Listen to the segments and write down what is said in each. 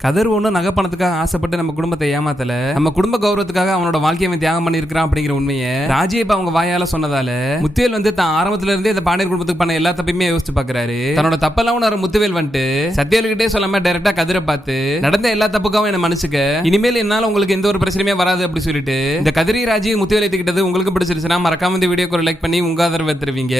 கதிர் ஒன்றும் நகை பணத்துக்காக ஆசைப்பட்டு நம்ம குடும்பத்தை ஏமாத்தல நம்ம குடும்ப கௌரவத்துக்காக அவனோட வாழ்க்கையை அவன் தியாகம் பண்ணியிருக்கிறான் அப்படிங்கிற உண்மையை ராஜி அவங்க வாயால சொன்னதால முத்துவேல் வந்து தான் ஆரம்பத்துல இருந்தே இந்த பாண்டியர் குடும்பத்துக்கு பண்ண எல்லா தப்பையுமே யோசிச்சு பாக்குறாரு. தன்னோட தப்பெல்லாம் உணர முத்துவேல் வந்துட்டு சத்தியல்கிட்டே சொல்லாம டைரக்டா கதிரை பார்த்து நடந்த எல்லா தப்புக்காகவும் என்ன மன்னிச்சுக்க இனிமேல் என்னால உங்களுக்கு எந்த ஒரு பிரச்சனையுமே வராது அப்படி சொல்லிட்டு இந்த கதிரி ராஜி முத்துவேல் ஏத்துக்கிட்டது உங்களுக்கு பிடிச்சிருச்சுன்னா மறக்காம இந்த வீடியோக்கு ஒரு லைக் பண்ணி உங்க ஆதரவு தருவீங்க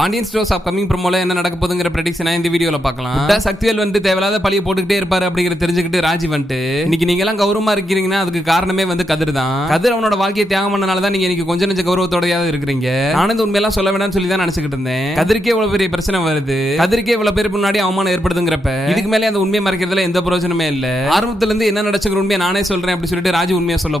பாண்டியன் ஸ்டோர்ஸ் அப்கமிங் ப்ரோமோல என்ன நடக்க போதுங்கிற ப்ரெடிக்ஷனா இந்த வீடியோல பார்க்கலாம். சக்திவேல் வந்து தேவையில்லாத பழிய போட்டுக்கிட்டே இருப்பாரு அப்படிங்கிற தெரிஞ்சுக்கிட்டு ராஜி வந்துட்டு இன்னைக்கு நீங்க எல்லாம் கௌரவமா இருக்கிறீங்கன்னா அதுக்கு காரணமே வந்து கதிர் தான். கதிர் அவனோட வாழ்க்கையை தியாகம் பண்ணனால தான் நீங்க இன்னைக்கு கொஞ்சம் நெஞ்ச கௌரவத்தோடயாவது இருக்கிறீங்க. நானும் இந்த உண்மையெல்லாம் சொல்ல வேணாம்னு சொல்லி தான் நினைச்சுக்கிட்டு இருந்தேன். கதிர்க்கே இவ்வளவு பெரிய பிரச்சனை வருது. கதிர்க்கே இவ்வளவு பேர் முன்னாடி அவமானம் ஏற்படுதுங்கிறப்ப இதுக்கு மேலே அந்த உண்மையை மறைக்கிறதுல எந்த பிரயோஜனமே இல்ல. ஆரம்பத்துல இருந்து என்ன நடச்சுங்கிற உண்மையை நானே சொல்றேன் அப்படி சொல்லிட்டு ராஜி உண்மையா சொல்ல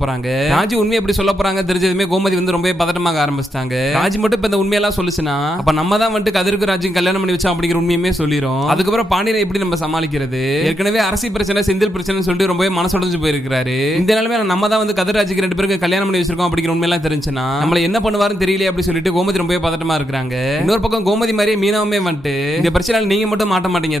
போறாங்க. ராஜி உண்மையை எப்படி சொல்ல போறாங்க தெரிஞ்சதுமே கோமதி வந்து ரொம்ப பதட்டமாக ஆரம்பிச்சிட்டாங்க. ராஜி மட்டும் இப்ப இந்த உண்மையெல்லாம் சொல்லுச்சுன்னா அப்ப நம்ம தான் வந்துட்டு கதிர்க்கு ராஜி கல்யாணம் பண்ணி வச்சோம் அப்படிங்கிற உண்மையுமே சொல்லிடும் அதுக்கப்புறம் பாண்டியனை எப்படி நம்ம சமாளிக்கிறது? ஏற்கனவே அரசியல் பிரச்சனை செந்தில் பிரச்சனை சொல்லிட்டு ரொம்பவே மனசுடைஞ்சு போயிருக்காரு இந்த நிலைமையில நம்ம தான் வந்து கதிராஜுக்கு ரெண்டு பேருக்கு கல்யாணம் பண்ணி வச்சிருக்கோம் அப்படிங்கிற உண்மையெல்லாம் தெரிஞ்சுன்னா நம்மள என்ன பண்ணுவாருன்னு தெரியல அப்படி சொல்லிட்டு கோமதி ரொம்பவே பதட்டமா இருக்காங்க இன்னொரு பக்கம் கோமதி மாதிரியே மீனாவுமே வந்துட்டு இந்த பிரச்சனை நீங்க மட்டும் மாட்ட மாட்டீங்க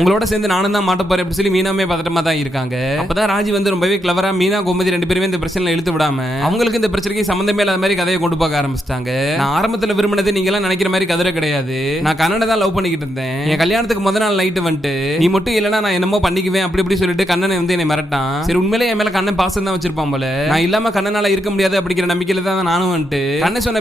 உங்களோட சேர்ந்து நானும் தான் மாட்ட போறேன் அப்படி சொல்லி மீனாவுமே பதட்டமா தான் இருக்காங்க. அப்பதான் ராஜி வந்து ரொம்பவே கிளவரா மீனா கோமதி ரெண்டு பேருமே இந்த பிரச்சனை இழுத்து விடாம அவங்களுக்கு இந்த பிரச்சனைக்கு சம்பந்தமே இல்லாத மாதிரி கதையை கொண்டு போக ஆரம்பிச்சிட்டாங்க. நான் ஆரம்பத்துல விரும்பினது நீங்க எல்லாம் நினைக்கிற மாதிரி கதிரை கிடையாது. நான் கண்ணனை தான் லவ் பண்ணிக்கிட்டு இருந்தேன். என் கல்யாணத்துக்கு முதல் நாள் நைட்டு வந்துட்டு நீ மட்டும் இல்லைன்னா நான் என்னமோ பண்ணிக்குவேன் அப்படி இப்படி சொல்லிட்டு கண்ணனை வந்து என்னை மிரட்டான். சரி உண்மையிலே என் மேல கண்ணன் பாசம் தான் வச்சிருப்பான் போல. நான் இல்லாம கண்ணனால இருக்க முடியாது அப்படிங்கிற நம்பிக்கையில தான் நானும் வந்துட்டு கண்ணன் சொன்ன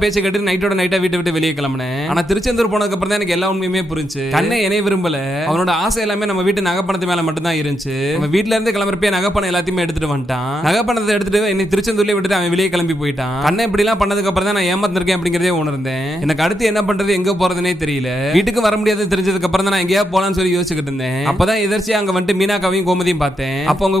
பேச்சை கேட்டு நைட்டோட நைட்டா வீட்டை விட்டு வெளியே கிளம்பினேன். ஆனா திருச்செந்தூர் போனதுக்கு அப்புறம் தான் எனக்கு எல்லா உண்மையுமே புரிஞ்சு கண்ணை என்னைய விரும்பல. அவனோட ஆசை எல்லாமே நம்ம வீட்டு நகைப்பணத்து மேல மட்டும் தான் இருந்துச்சு. நம்ம வீட்டுல இருந்து கிளம்புறப்பே நகைப்பணம் எல்லாத்தையுமே எடுத்துட்டு வந்துட்டான். நகைப்பணத்தை எடுத்துட்டு என்னை திருச்செந்தூர்லயே விட்டுட்டு அவன் வெளியே கிளம்பி போயிட்டான். கண்ணன் இப்படி எல்லாம் பண்ணதுக்கு அப்புறம் தான் நான் ஏமாத்திருக்கேன் அப்படிங்கறதே உணர்ந்தேன். எனக்கு அடுத்து என்ன பண்றது எங்க போறதுனே தெரியல. வீட்டுக்கு வர முடியாது தெரிஞ்சதுக்கு அப்புறம் தான் நான் எங்கேயா போலான்னு சொல்லி யோசிச்சுக்கிட்டு இருந்தேன். அப்பதான் எதிர்ச்சியா அங்க வந்துட்டு மீனாக்காவையும் கோமதியும் பார்த்தேன். அப்போ அவங்க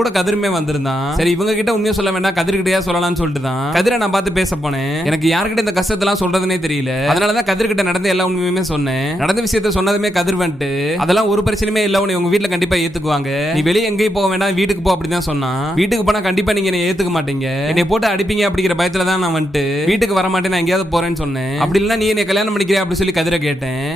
கூட கதிருமே வந்திருந்தான். சரி இவங்க கிட்ட உண்மையை சொல்ல வேண்டாம். கதிர்கிட்டயா சொல்லலாம்னு சொல்லிட்டு தான் கதிரை நான் பார்த்து பேச போனேன். எனக்கு யாருக்கிட்ட இந்த கஷ்டத்தெல்லாம் சொல்றதுனே தெரியல. அதனால தான் கதிர்கிட்ட நடந்த எல்லா உண்மையுமே சொன்னேன். நடந்த விஷயத்த சொன்னதுமே கதிர் வந்துட்டு அதெல்லாம் ஒரு பிரச்சனையுமே இல்ல உன்னை உங்க வீட்ல கண்டிப்பா ஏத்துக்குவாங்க. நீ வெளியே எங்கேயும் போக வேண்டாம் வீட்டுக்கு போ அப்படின்னு தான் சொன்னான். வீட்டுக்கு போனா கண்டிப்பா நீங்க என்னை ஏத்துக்க மாட்டீங்க. என்னை போட்டு அடிப்பீங்க அப்படிங்கிற பயத்துல தான் நான் வந்துட்டு வீட்டுக்கு வர மாட்டேன் நான் எங்கேயாவது போறேன்னு சொன்னேன். அப்படி இல்லைன்னா நீ என்னை கல்யாணம் பண்ணிக்கிறியா அப்படி சொல்லி கதிரை கேட்டேன்.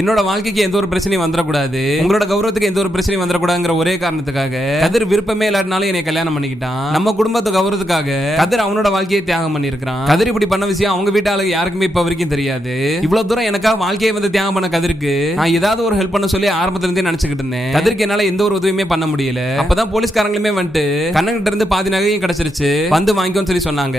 என்னோட வாழ்க்கைக்கு எந்த ஒரு பிரச்சனையும் வந்துடக்கூடாது. உங்களோட கௌரவத்துக்கு எந்த ஒரு பிரச்சனையும் வந்துடக்கூடாதுங்கிற ஒரே காரணத்துக்காக கதிர் விருப்பமே இல்லாட்டினாலும் என்னை கல்யாணம் பண்ணிக்கிட்டான். நம்ம குடும்பத்தை கவரதுக்காக கதிர் அவனோட வாழ்க்கையை தியாகம் பண்ணிருக்கான் கதிர் இப்படி பண்ண விஷயம் அவங்க வீட்டாளுக்கு யாருக்குமே இப்ப வரைக்கும் தெரியாது. இவ்வளவு தூரம் எனக்காக வாழ்க்கையை வந்து தியாகம் பண்ண கதிருக்கு நான் ஏதாவது ஒரு ஹெல்ப் பண்ண சொல்லி ஆரம்பத்துல இருந்தே நினைச்சுக்கிட்டு இருந்தேன். கதிர்க்கு என்னால எந்த ஒரு உதவியுமே பண்ண முடியல. அப்பதான் போலீஸ்காரங்களுமே வந்துட்டு கண்ணங்கிட்ட இருந்து பாதி நகையும் கிடைச்சிருச்சு. வந்து வாங்கிக்கோன்னு சொல்லி சொன்னாங்க.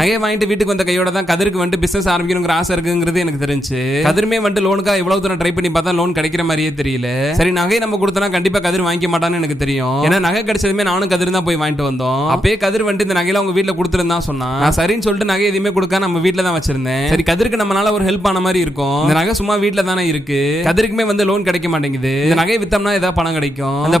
நகையை வாங்கிட்டு வீட்டுக்கு வந்த கையோட தான் கதிருக்கு வந்துட்டு பிசினஸ் ஆரம்பிக்கணுங்கிற ஆசை இருக்குங்கிறது எனக்கு தெரிஞ்சு. கதிருமே வந்துட்டு லோனுக்காக இவ்வளவு தூரம் ட்ரை பண்ணி பார்த்தா லோன் கிடைக்கிற மாதிரியே தெரியல. சரி நகை நம்ம கொடுத்தனா கண்டிப்பா கதிர் வாங்கிக்க மாட்டான்னு எனக்கு தெரியும். ஏன்னா நகை கிடைச்சதுமே நானும் கதிர் தான் போய் வாங்கிட்டு வந்தோம். அப்பயே கதிர் வந்துட்டு இந்த நகையில அவங்க வீட்டுல கொடுத்துருந்தான் சொன்னான் நான் சரின்னு சொல்லிட்டு நகை எதுவுமே கொடுக்க நம்ம வீட்டுல தான் வச்சிருந்தேன். சரி கதிருக்கு நம்மளால ஒரு ஹெல்ப் ஆன மாதிரி இருக்கும். இந்த நகை சும்மா வீட்டுல தானே இருக்கு. கதிருக்குமே வந்து லோன் கிடைக்க மாட்டேங்குது. இந்த நகையை வித்தோம்னா ஏதாவது பணம் கிடைக்கும். அந்த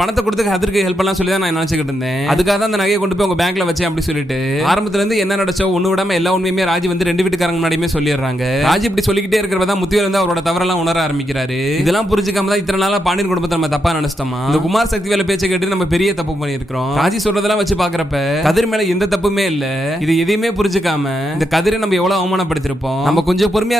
பணத்தை கொடுத்து கதிருக்கு ஹெல்ப் எல்லாம் சொல்லி தான் நான் நினைச்சுக்கிட்டு இருந்தேன். அதுக்காக தான் அந்த நகையை கொண்டு போய் உங்க பேங்க்ல வச்சேன் அப்படி சொல்லிட்டு. ஆரம்பத்துல இருந்து என்ன நடச்சோ ஒண்ணு விடாம எல்லா உண்மையுமே ராஜி வந்து ரெண்டு வீட்டுக்காரங்க முன்னாடியுமே சொல்லிடுறாங்க. ராஜி இப்படி சொல்லிக்கிட்டே இருக்கிறப்ப தான் முத்தியல் வந்து அவரோட தவறெல்லாம் உணர ஆரம்பிக்கிறாரு. இதெல்லாம் புரிஞ்சுக்காம தான் இத்தனை நாளா பாண்டியன் குடும்பத்தை நம்ம தப்பா நினைச்சிட்டோமா? இந்த குமார் சக்தி வேலை பேச்சை கேட்டு நம்ம பெரிய தப்பு பண்ணியிருக்கிறோம் ராஜி சொல்றதெல்லாம் வச்சு பாக்குறப்ப கதிர் மேல எந்த தப்புமே இல்ல. இது எதையுமே புரிஞ்சுக்காம இந்த கதிரை நம்ம எவ்வளவு அவமானப்படுத்திருப்போம்? நம்ம கொஞ்சம் பொறுமையா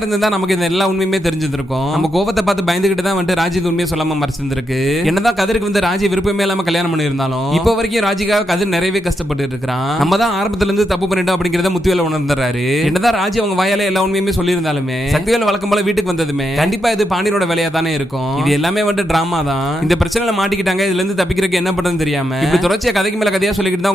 இருந்திருந்தா நமக்கு இந்த எல்லா உண்மையுமே தெரிஞ்சிருக்கும் நம்ம கோபத்தை பார்த்து பயந்துகிட்டு தான் வந்துட்டு ராஜி உண்மையை சொல்லாம மறைச்சிருந்திருக்கு. என்னதான் கதிருக்கு வந்து ராஜி விருப்பமே இல்லாம கல்யாணம் பண்ணியிருந்தாலும் இப்போ வரைக்கும் ராஜிக்காக கதிர் நிறையவே கஷ்டப்பட்டு இருக்கிறான். நம்ம தான் ஆரம்பத்துல இருந்து தப்பு பண்ணிட்டோம் அப்படிங்கறத முத்துவேல உணர்ந்துறாரு என்னதான் ராஜி அவங்க வாயால எல்லா உண்மையுமே சொல்லியிருந்தாலுமே சக்திவேல் வழக்கம் போல வீட்டுக்கு வந்ததுமே கண்டிப்பா இது பாண்டியனோட வேலையா தானே இருக்கும். இது எல்லாமே வந்து டிராமா தான். இந்த பிரச்சனையில மாட்டிக்கிட்டாங்க இதுல இருந்து தப்பிக்கிறதுக்கு என்ன பண்றதுன்னு தெரியாம இப்படி தொடர்ச்சியாக கதைக்கு மேல கதையா சொல்லிக்கிட்டு தான்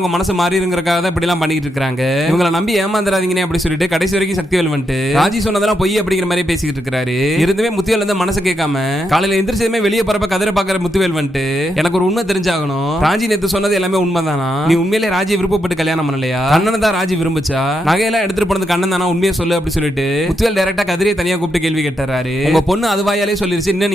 உங்க மனசு மாறிடுங்கிறக்காக தான் இப்படி எல்லாம் பண்ணிட்டு இருக்காங்க. இவங்களை நம்பி ஏமாந்துறாதீங்கன்னு அப்படி சொல்லிட்டு கடைசி வரைக்கும் சக்திவேல் வந்துட்டு ராஜி சொன்னதெல்லாம் பொய் அப்படிங்கிற மாதிரி பேசிக்கிட்டு இருக்காரு. இருந்துமே முத்துவேல் வந்து மனசு கேட்காம காலையில எந்திரிச்சதுமே வெளியே போறப்ப கதிரை பாக்குற முத்துவேல் வந்துட்டு எனக்கு ஒரு உண்மை தெரிஞ்சாகணும். ராஜி நேத்து சொன்னது எல்லாமே உண்மைதானா? நீ உண்மையிலே ராஜி விருப்பப்பட்டு கல்யாணம் பண்ணலையா? கண்ணனை தான் ராஜி விரும்புச்சா? நகையெல்லாம் எடுத்துட்டு போனது கண்ணன் தானா? உண்மையை சொல்லு அப்படி சொல்லிட்டு முத்துவேல் டேரக்டா கதிரியை தனியா கூப்பிட்டு கேள்வி கேட்டாரு உங்க பொண்ணு அது வாயாலே சொல்லிருச்சு இன்னும்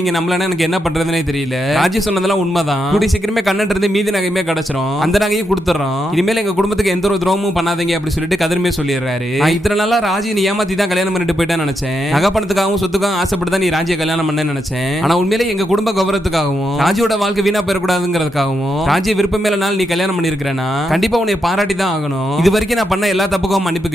நீங்க நம்பலன்னா எனக்கு என்ன பண்றதுனே தெரியல. ராஜி சொன்னதெல்லாம் உண்மைதான். கூடி சீக்கிரமே கண்ணன் இருந்து மீதி நகையுமே கிடைச்சிரும் அந்த நகையும் கொடுத்துறோம் இனிமேல் எங்க குடும்பத்துக்கு எந்த ஒரு துரோகமும் பண்ணாதீங்க அப்படி சொல்லிட்டு கதிரமே சொல்லிடுறாரு. இத்தனை நாளா ராஜி நீ ஏமாத்தி தான் கல்யாணம் பண்ணிட்டு போயிட்டேன்னு நினைச்சேன். நகைப்பணத்துக்காகவும் சொத்துக்காகவும் ஆசைப்பட்டு தான் நீ ராஜியை கல்யாணம் பண்ணேன்னு நினைச்சேன். ஆனா உண்மையிலே எங்க குடும்ப கௌரவத்துக்காகவும் ராஜியோட வாழ்க்கை வீணா போயிடக்கூடாதுங்கிறதுக்காகவும் ராஜி விருப்பமே இல்லைனாலும் நீ கல்யாணம் பண்ணிருக்கிறேன்னா கண்டிப்பா உன்னை பாராட்டி தான் ஆகணும். இது வரைக்கும் நான் பண்ண எல்லா தப்புக்கும் மன்னிப்பு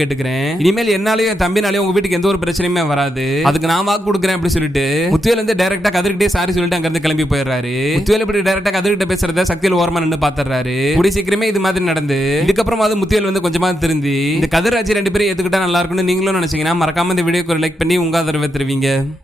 கேட்டுக்கிறேன். இனிமேல் என்னாலயும் என் தம்பினாலையும் உங்க வீட்டுக்கு எந்த ஒரு பிரச்சனையுமே வராது. அதுக்கு நான் வாக்கு கொடுக்குறேன் அப்படி சொல்லிட்டு முத்துவேல் வந்து டைரக்டா கதிர்கிட்டே சாரி சொல்லிட்டு அங்க இருந்து கிளம்பி போயிடுறாரு. முத்துவேல் இப்படி டைரக்டா கதிர்கிட்ட பேசுறத சக்தியில் ஓரமா நின்று பாத்துறாரு இருப்பாரு கூடிய சீக்கிரமே இது மாதிரி நடந்து. இதுக்கப்புறமா அது முத்தியல் வந்து கொஞ்சமா திருந்தி. இந்த கதிராஜி ரெண்டு பேரும் ஏத்துக்கிட்டா நல்லா இருக்கும்னு நீங்களும் நினைச்சீங்கன்னா மறக்காம இந்த வீடியோக்கு லைக் பண்ணி உங்க ஆதரவை தருவீங்க.